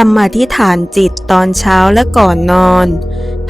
คำอธิษฐานจิตตอนเช้าและก่อนนอน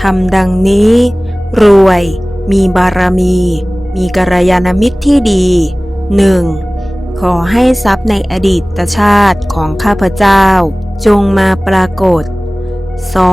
ทำดังนี้ รวย มีบารมี มีกัลยาณมิตรที่ดี 1. ขอให้ทรัพย์ในอดีตชาติของข้าพเจ้า จงมาปรากฏ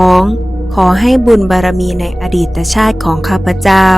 2. ขอให้บุญบารมีในอดีตชาติของข้าพเจ้า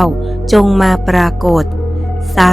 จงมาปรากฏ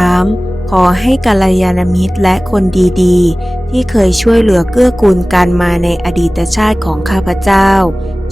3. ขอให้กัลยาณมิตรและคนดีๆ ที่เคยช่วยเหลือเกื้อกูลกันมาในอดีตชาติของข้าพเจ้า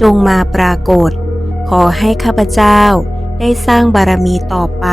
จงมาปรากฏ ขอให้ข้าพเจ้าได้สร้างบารมีต่อไป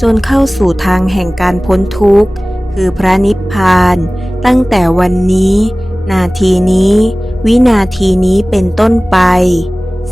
จนเข้าสู่ทางแห่งการพ้นทุกข์ คือพระนิพพาน ตั้งแต่วันนี้ นาทีนี้ วินาทีนี้เป็นต้นไป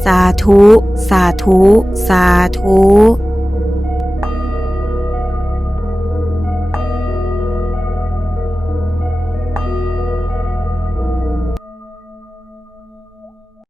สาธุ สาธุ สาธุ